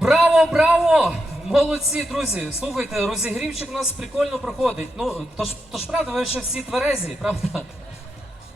Браво, браво! Молодці, друзі! Слухайте, розігрівчик у нас прикольно проходить. Ну, то ж то ж правда, ви ще всі тверезі, правда?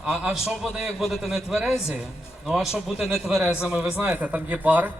А, а що буде, як будете не тверезі? Ну а що бути не тверезими, ви знаєте, там є бар.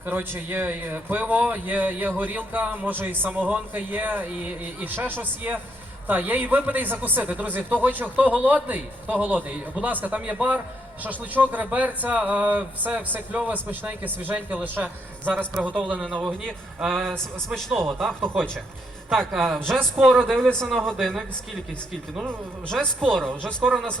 Коротше, є, пиво, є, є горілка, може і самогонка є, і, і, і ще щось є. Та, є і випити, і закусити. Друзі, хто хоче, хто голодний, хто голодний, будь ласка, там є бар, шашличок, реберця, е, все, все кльове, смачненьке, свіженьке, лише зараз приготовлене на вогні. Е, смачного, так, хто хоче. Так, е, вже скоро дивлюся на годинник. Скільки, скільки? Ну, вже скоро. Вже скоро у нас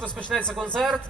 розпочнеться концерт.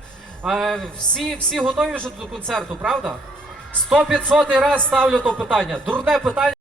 Всі, всі готові вже до концерту, правда? 100-500 раз ставлю то питання. Дурне питання.